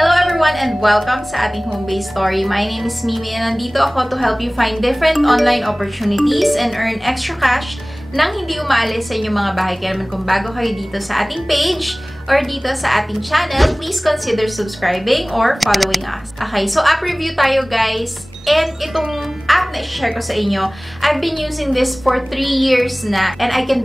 Hello everyone and welcome sa ating home-based story. My name is Mimi and nandito ako to help you find different online opportunities and earn extra cash nang hindi umaalis sa inyong mga bahay. Kaya naman kung bago kayo dito sa ating page or dito sa ating channel, please consider subscribing or following us. Okay, so app review tayo guys. And itong app na share ko sa inyo, I've been using this for 3 years na and I can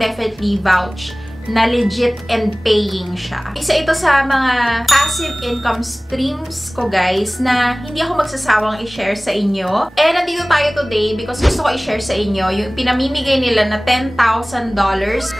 definitely vouch na legit and paying siya. Isa ito sa mga passive income streams ko guys na hindi ako magsasawang i-share sa inyo. And nandito tayo today because gusto ko i-share sa inyo yung pinamimigay nila na $10,000.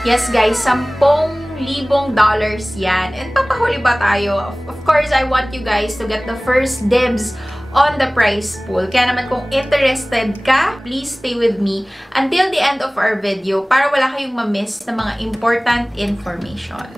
Yes guys, 10 libong dollars yan. And papahuli ba tayo? Of course, I want you guys to get the first dibs on the prize pool. Kaya naman kung interested ka, please stay with me until the end of our video para wala kayong ma-miss na mga important information.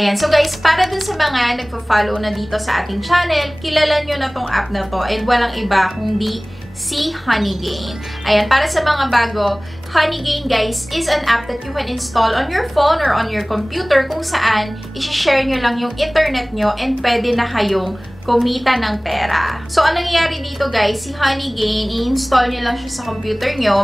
Ayan. So guys, para dun sa mga nagpa-follow na dito sa ating channel, kilala nyo na tong app na to and walang iba kundi si Honeygain. Ayan, para sa mga bago, Honeygain guys is an app that you can install on your phone or on your computer kung saan isi-share nyo lang yung internet nyo and pwede na kayong kumita ng pera. So, anong nangyayari dito guys, si Honeygain, i-install nyo lang siya sa computer nyo,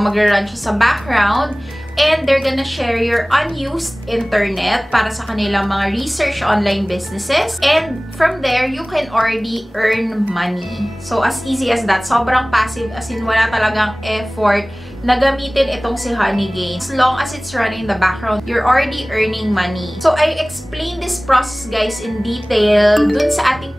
magra-run siya sa background, and they're gonna share your unused internet para sa kanilang mga research online businesses. And from there, you can already earn money. So, as easy as that. Sobrang passive, as in wala talagang effort na gamitin itong si Honeygain. As long as it's running in the background, you're already earning money. So, I explained this process, guys, in detail dun sa ating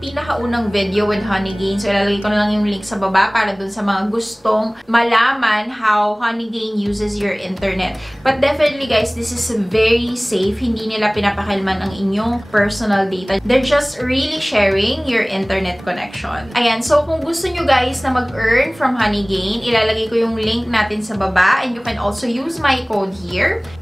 pinakaunang video with Honeygain. So, ilalagay ko na lang yung link sa baba para dun sa mga gustong malaman how Honeygain uses your internet. But definitely, guys, this is very safe. Hindi nila pinapakilman ang inyong personal data. They're just really sharing your internet connection. Ayan, so kung gusto nyo, guys, na mag-earn from Honeygain, ilalagay ko yung link natin sa baba. And you can also use my code here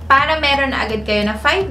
para meron na agad kayo na $5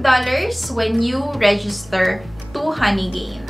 when you register to Honeygain.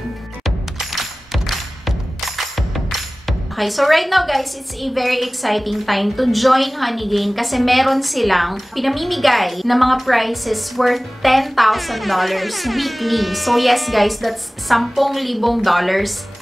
Okay, so right now guys, it's a very exciting time to join Honeygain kasi meron silang pinamimigay na mga prizes worth $10,000 weekly. So yes guys, that's $10,000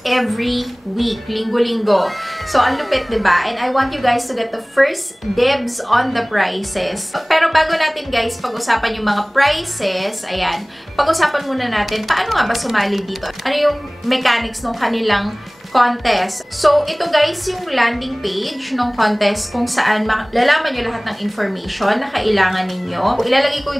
every week, linggo-linggo. So, ang lupit, ba diba? And I want you guys to get the first dibs on the prices. Pero bago natin guys, pag-usapan yung mga prices, ayan, pag-usapan muna natin, paano nga ba sumali dito? Ano yung mechanics ng kanilang contest. So, ito guys yung landing page ng contest kung saan lalaman nyo lahat ng information na kailangan ninyo. Ilalagay ko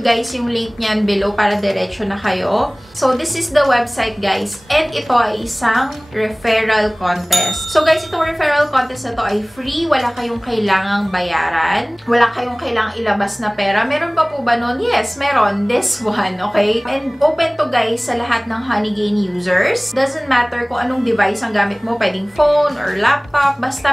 guys yung link niyan below para diretso na kayo. So, this is the website guys. And ito ay isang referral contest. So, guys, itong referral contest na to ay free. Wala kayong kailangang bayaran. Wala kayong kailangang ilabas na pera. Meron pa po ba nun? Yes, meron. This one, okay? And open to guys sa lahat ng Honeygain users. Doesn't matter kung anong device ang gamit mo, pwedeng phone or laptop, basta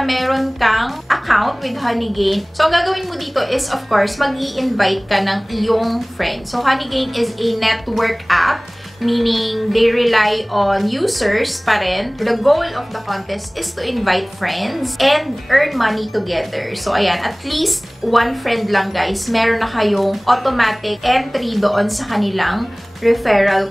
meron kang account with Honeygain. So, ang gagawin mo dito is, of course, mag invite ka ng iyong friend. So, Honeygain is a network app meaning they rely on users pa rin. The goal of the contest is to invite friends and earn money together. So, ayan, at least one friend lang guys, meron na kayong automatic entry doon sa kanilang referral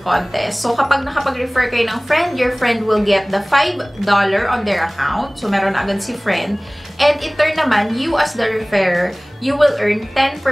contest. So, kapag nakapag-refer kayo ng friend, your friend will get the $5 on their account. So, meron agad si friend. And in turn naman, you as the referrer, you will earn 10%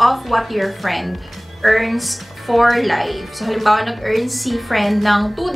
of what your friend earns for life. So, halimbawa, nag-earn si friend ng $2,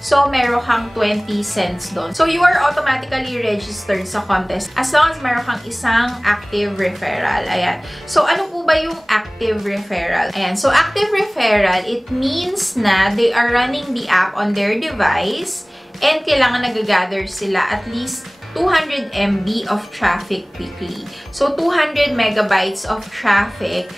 So, meron kang 20 cents doon. So, you are automatically registered sa contest as long as meron kang isang active referral. Ayan. So, ano po ba yung active referral? Ayan. So, active referral, it means na they are running the app on their device and kailangan nag-gather sila at least 200 MB of traffic weekly. So, 200 megabytes of traffic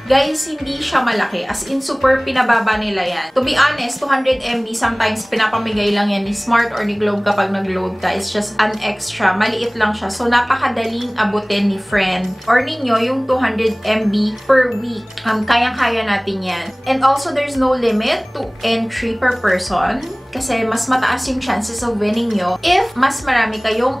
Guys, hindi siya malaki. As in, super pinababa nila yan. To be honest, 200 MB, sometimes pinapamigay lang yan ni Smart or ni Globe kapag nag-load ka. It's just an extra. Maliit lang siya. So, napakadaling abutin ni friend or ninyo yung 200 MB per week. Um, Kayang-kaya natin yan. And also, there's no limit to entry per person. Kasi mas mataas yung chances of winning nyo if mas marami kayong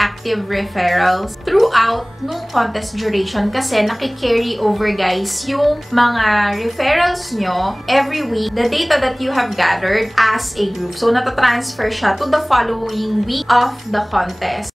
active referrals throughout nung contest duration kasi nakikarry over guys yung mga referrals nyo every week, the data that you have gathered as a group. So, natatransfer siya to the following week of the contest.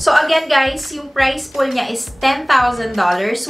So again guys, yung prize pool niya is $10,000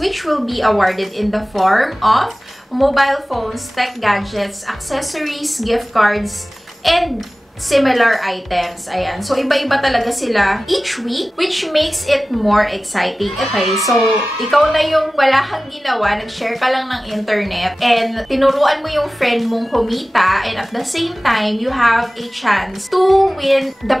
which will be awarded in the form of mobile phones, tech gadgets, accessories, gift cards, and similar items. Ayan. So, iba-iba talaga sila each week, which makes it more exciting. Okay, so, ikaw na yung wala kang ginawa, nag-share ka lang ng internet, and tinuruan mo yung friend mong kumita, and at the same time, you have a chance to win the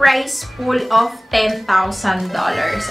prize pool of $10,000.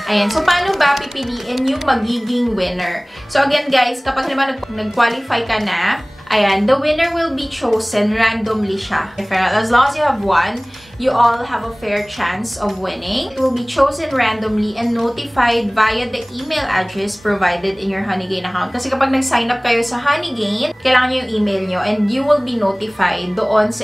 Ayan. So, paano ba pipiliin yung magiging winner? So, again guys, kapag naman nag-qualify ka na, Ayan, the winner will be chosen randomly siya. As long as you have one, you all have a fair chance of winning. It will be chosen randomly and notified via the email address provided in your Honeygain account. Kasi kapag nag-sign up kayo sa Honeygain, kailangan nyo yung email nyo and you will be notified doon sa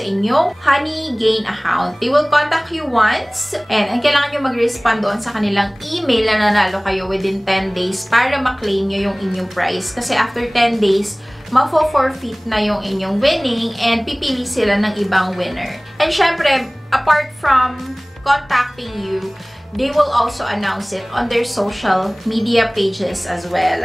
inyong Honeygain account. They will contact you once and, and kailangan nyo mag-respond doon sa kanilang email na nanalo kayo within 10 days para ma-claim nyo yung inyong prize. Kasi after 10 days, mafo-forfeit na yung inyong winning and pipili sila ng ibang winner. And syempre, apart from contacting you, they will also announce it on their social media pages as well.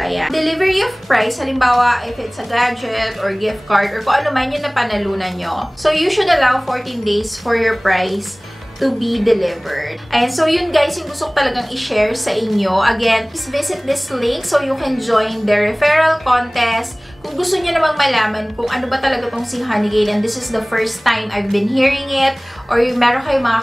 Ayan. Delivery of prize, halimbawa, if it's a gadget or gift card or kung ano man yung napanalunan nyo. So, you should allow 14 days for your prize to be delivered. And so yun guys, yung gusto ko talagang i-share sa inyo. Again, please visit this link so you can join the referral contest kung gusto niyo namang malaman kung ano ba talaga tong si Honeygate and this is the first time I've been hearing it or yung meron kayong mga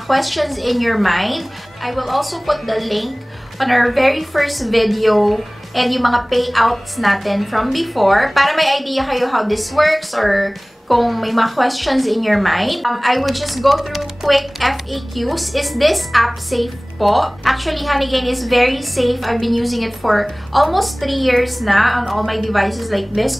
questions in your mind, I will also put the link on our very first video and yung mga payouts natin from before para may idea kayo how this works or kung may mga questions in your mind. Um, I would just go through quick FAQs. Is this app safe po? Actually, Honeygain is very safe. I've been using it for almost 3 years na on all my devices like this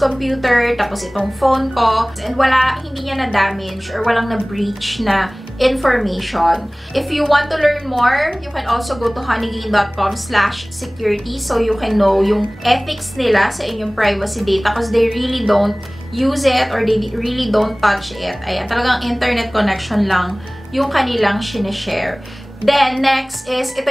computer, tapos itong phone ko. And wala, hindi niya na-damage or walang na-breach na information. If you want to learn more, you can also go to honeygain.com slash security so you can know yung ethics nila sa inyong privacy data because they really don't use it or they really don't touch it. Ayan, talagang internet connection lang yung kanilang sinishare. Then, next is, ito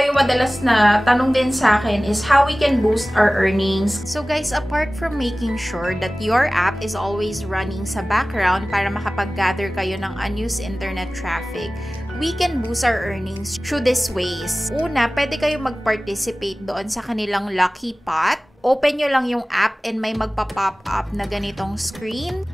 yung madalas na tanong din sa akin is how we can boost our earnings. So guys, apart from making sure that your app is always running sa background para makapag-gather kayo ng unused internet traffic, we can boost our earnings through these ways. Una, pwede kayo mag-participate doon sa kanilang Lucky Pot. Open nyo lang yung app and may magpa-pop up na ganitong screen.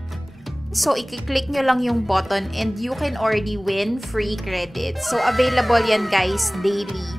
So, i-click nyo lang yung button and you can already win free credit. So, available yan guys daily.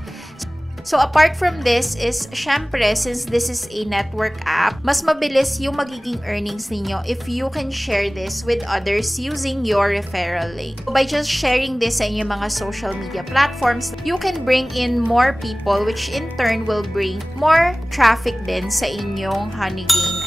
So, apart from this is, syempre, since this is a network app, mas mabilis yung magiging earnings ninyo if you can share this with others using your referral link. So, by just sharing this sa inyong mga social media platforms, you can bring in more people which in turn will bring more traffic din sa inyong Honeygain app.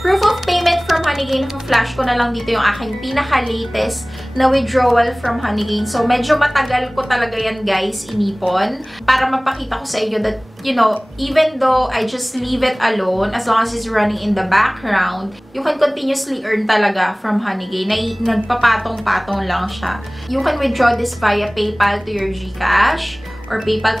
Proof of payment from Honeygain, flash ko na lang dito yung aking pinaka-latest na withdrawal from Honeygain. So, medyo matagal ko talaga yan, guys, inipon. Para mapakita ko sa inyo that, you know, even though I just leave it alone, as long as it's running in the background, you can continuously earn talaga from Honeygain. Na, nagpapatong-patong lang siya. You can withdraw this via PayPal to your GCash or PayPal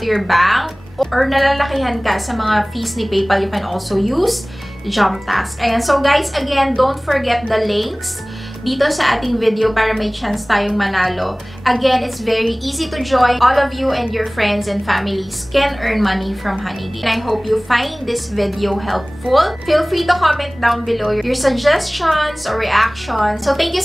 to your bank or nalalakihan ka sa mga fees ni PayPal, you can also use jump task. Ayan. So, guys, again, don't forget the links dito sa ating video para may chance tayong manalo. Again, it's very easy to join. All of you and your friends and families can earn money from Honeygate. And I hope you find this video helpful. Feel free to comment down below your suggestions or reactions. So thank you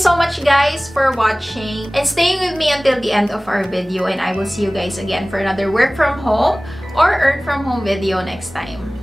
so much guys for watching and staying with me until the end of our video. And I will see you guys again for another work from home or earn from home video next time.